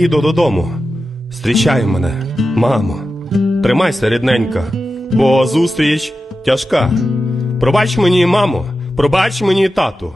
їду додому. Зустрічай мене, мамо. Тримайся, рідненька, бо зустріч тяжка. Пробач мені, мамо, пробач мені, тату,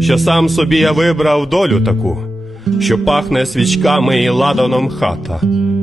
що сам собі я вибрав долю таку, що пахне свічками і ладаном хата,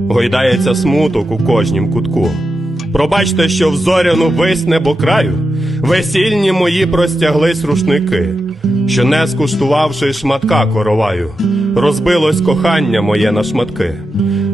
гойдається смуток у кожнім кутку. Пробачте, що в зоряну вись небо краю, весільні мої простяглись рушники, що не скуштувавши шматка короваю, розбилось кохання моє на шматки.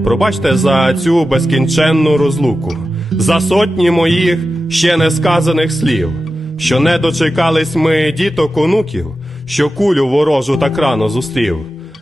Пробачте за цю безкінченну розлуку, за сотні моїх ще не сказаних слів, що не дочекались ми діток онуків, що кулю ворожу так рано зустрів.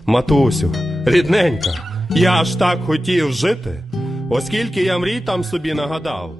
Матусю, рідненька, я аж так хотів жити, оскільки я мрій там собі нагадав,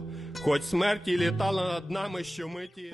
хоч смерті літала над нами щомиті.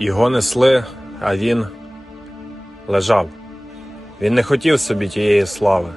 Його несли, а він лежав. Він не хотів собі тієї слави.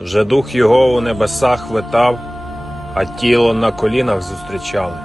Вже дух його у небесах витав, а тіло на колінах зустрічали.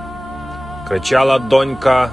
Кричала донька,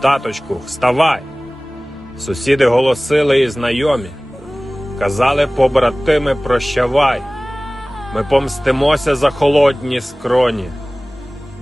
таточку, вставай! Сусіди голосили і знайомі, казали побратими, прощавай. Ми помстимося за холодні скроні.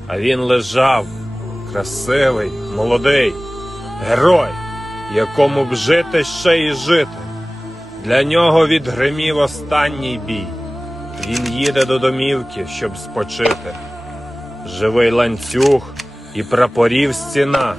А він лежав, красивий, молодий, герой, якому б жити ще й жити. Для нього відгримів останній бій. Він їде до домівки, щоб спочити. Живий ланцюг і прапорів стіна.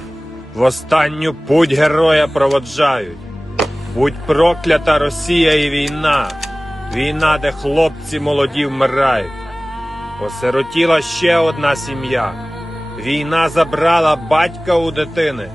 В останню путь героя проводжають. Будь проклята Росія і війна, війна, де хлопці молоді вмирають. Осиротіла ще одна сім'я. Війна забрала батька у дитини.